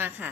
มาค่ะ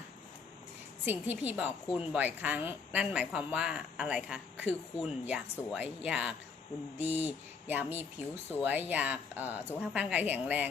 สิ่งที่พี่บอกคุณบ่อยครั้ง นั่นหมายความว่าอะไรคะ คือคุณอยากสวย อยากหุ่นดี อยากมีผิวสวย อยากสุขภาพร่างกายแข็งแรง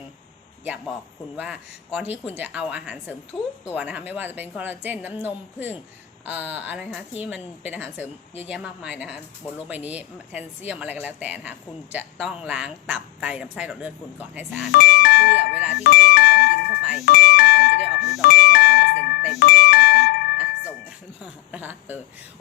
อยากบอกคุณว่า ก่อนที่คุณจะเอาอาหารเสริมทุกตัวนะคะ ไม่ว่าจะเป็นคอลลาเจน น้ำนมผึ้งเอ่ออะไรคะที่มันเป็นอาหารเสริมเยอะแยะมากมายนะคะบนโลกใบนี้แคลเซียมอะไรก็แล้วแต่นะคะคุณจะต้องล้างตับไตลำไส้หลอดเลือดคุณก่อนให้สะอาดเพื่อเวลาที่คุณ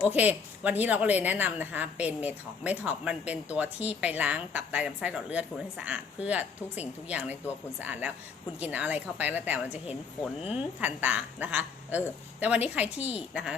โอเค วันนี้เราก็เลยแนะนำนะคะ เป็นเมทอกเมทอกมันเป็นตัวที่ไปล้างตับไตลำไส้หลอดเลือดคุณให้สะอาด เพื่อทุกสิ่งทุกอย่างในตัวคุณสะอาดแล้ว คุณกินอะไรเข้าไปแล้วแต่มันจะเห็นผลทันตานะคะ เออ แต่วันนี้ใครที่นะคะ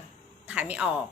ถ่ายไม่ออก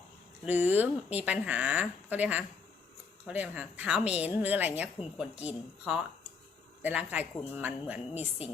หรือมีปัญหาก็เรียกคะเขาเรียกนะคะเท้าเหม็นหรืออะไรเงี้ยคุณควรกิน เพราะในร่างกายคุณมันเหมือนมีสิ่ง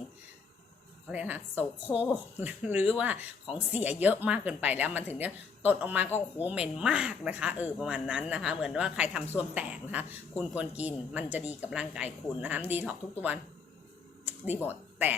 เขาเรียกนะโสโครกหรือว่าของเสียเยอะมากเกินไปแล้วมันถึงเนี้ยตดออกมาก็โอ้โหเหม็นมากนะคะเออประมาณนั้นนะคะ เหมือนว่าใครทำส้วมแตกนะคะ คุณควรกินมันจะดีกับร่างกายคุณนะคะดีถอกทุกตัว ดีหมดแต่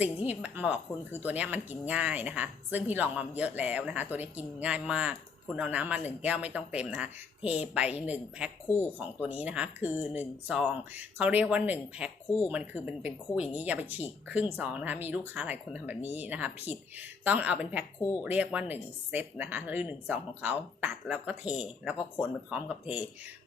สิ่งที่พี่มาบอกคุณคือตัวเนี้ยมันกินง่ายนะคะ ซึ่งพี่ลองมาเยอะแล้วนะคะ ตัวนี้กินง่ายมาก คุณเอาน้ำมาหนึ่งแก้วไม่ต้องเต็มนะคะเทไปหนึ่งแพ็คคู่ของตัวนี้นะคะ คือหนึ่งซองเขาเรียกว่าหนึ่งแพ็คคู่มันคือเป็นเป็นคู่อย่างนี้อย่าไปฉีกครึ่งซองนะคะมีลูกค้าหลายคนทำแบบนี้นะคะ ผิดต้องเอาเป็นแพ็คคู่เรียกว่าหนึ่งเซตนะคะหรือหนึ่งซองของเขาตัดแล้วก็เทแล้วก็คนไปพร้อมกับเท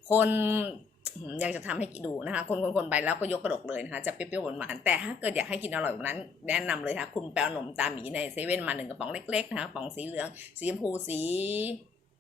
คน อยากจะทำให้กินดูนะคะ คนคนคนไปแล้วก็ยกกระดกเลยนะคะ จะเปรี้ยวหวานแต่ถ้าเกิดอยากให้กินอร่อยกว่านั้น แนะนำเลยค่ะ คุณแปลหนมตาหมีในเซเว่นมาหนึ่งกระป๋องเล็กๆนะคะป๋องสีเหลือง สีชมพูสี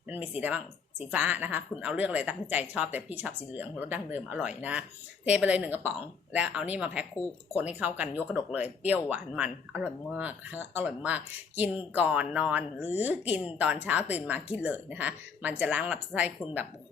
มันมีสีอะไรบ้างสีฟ้านะคะ คุณเอาเลือกเลยตั้งใจชอบแต่พี่ชอบสีเหลืองรสดั้งเดิมอร่อยนะ เทไปเลยหนึ่งกระป๋อง แล้วเอานี่มาแพ็คคู่คนให้เข้ากันยกกระดกเลยเปรี้ยวหวานมันอร่อยมากอร่อยมาก กินก่อนนอนหรือกินตอนเช้าตื่นมากินเลยนะคะ มันจะล้างลำไส้คุณแบบโอ้โห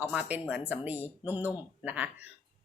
ออกมาเป็นเหมือนสำลีนุ่มๆนะคะ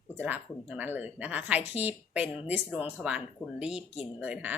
อุจจาระคุณทั้งนั้นเลยนะคะ ใครที่เป็นนิสดวงทวารคุณรีบกินเลยนะคะ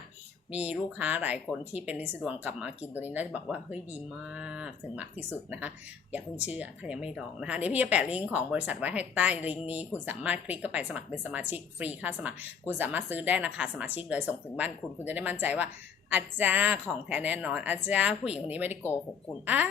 มีลูกค้าหลายคนที่เป็นนิสดวงกลับมากินตัวนี้แล้วจะบอกว่าเฮ้ยดีมากถึงมากที่สุดนะคะ อย่าเพิ่งเชื่อถ้ายังไม่ลองนะคะเดี๋ยวพี่จะแปะลิงก์ของบริษัทไว้ให้ใต้ลิงก์นี้ คุณสามารถคลิกเข้าไปสมัครเป็นสมาชิกฟรีค่าสมัคร คุณสามารถซื้อได้ราคาสมาชิกเลยส่งถึงบ้านคุณคุณจะได้มั่นใจว่าอาจารย์ของแท้แน่นอน อาจารย์ผู้หญิงคนนี้ไม่ได้โกหกคุณอ้า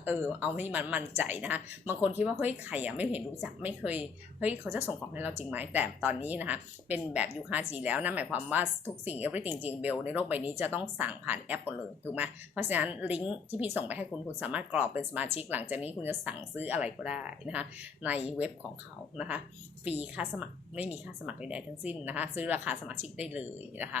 เออ เอาให้มันมั่นใจนะคะบางคนคิดว่าเฮ้ยใครอะไม่เห็นรู้จักไม่เคยเฮ้ยเขาจะส่งของให้เราจริงไหมแต่ตอนนี้นะคะเป็นแบบยูคาจีแล้วนั่นหมายความว่าทุกสิ่ง everything จริงเบลในโลกใบนี้จะต้องสั่งผ่านแอปหมดเลยถูกไหมเพราะฉะนั้นลิงก์ที่พี่ส่งไปให้คุณคุณสามารถกรอกเป็นสมาชิก หลังจากนี้คุณจะสั่งซื้ออะไรก็ได้นะคะในเว็บของเขานะคะฟรีค่าสมัครไม่มีค่าสมัครใดๆทั้งสิ้นนะคะ ซื้อราคาสมาชิกได้เลยนะคะ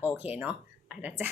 โอเคเนาะไปแล้วจ้ะ